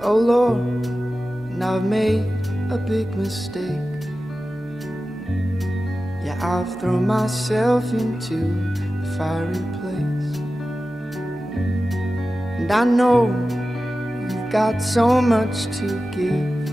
Oh Lord, and I've made a big mistake. Yeah, I've thrown myself into a fiery place. And I know you've got so much to give.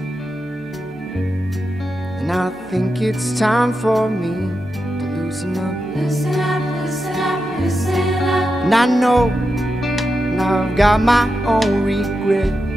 And I think it's time for me to loosen up. Loosen up, loosen up, loosen up. And I know now I've got my own regrets.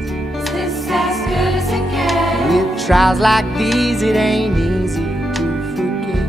Trials like these, it ain't easy to forget.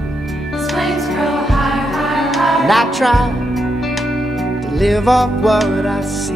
As flames grow higher, higher, higher. And I try to live off what I see.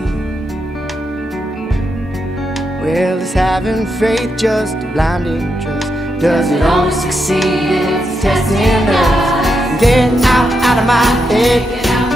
Well, is having faith just a blinding trust? Does it only succeed it's testing us? Get out, out of my head,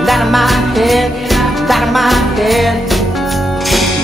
out of my head, out of my head.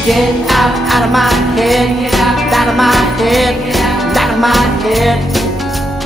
Get out, out of my head, out of my head, out of my head.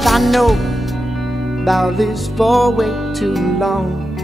I know about this for way too long.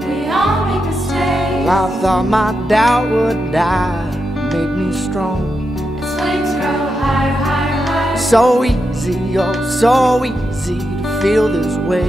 We all make mistakes. I thought my doubt would die, make me strong. As flames grow higher, higher, higher. So easy, oh, so easy to feel this way.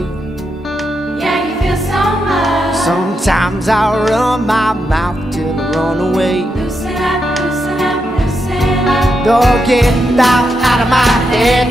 Yeah, you feel so much. Sometimes I run my mouth till I run away. Loosen up, loosen up, loosen up. Don't get out, out of my head,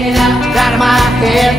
out of my head,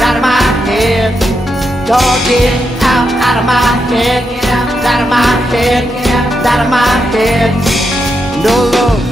out of my head. Don't get out, out of my head, out of my head, out of my head. No love,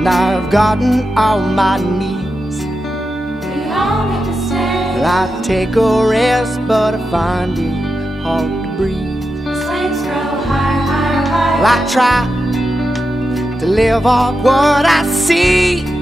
now I've gotten on my knees. We all make mistakes. I take a rest, but I find it hard to breathe. Flames grow higher, higher, higher. I try to live off what I see.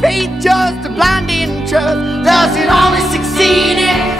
Faith just a blinding trust? Does it only succeed in?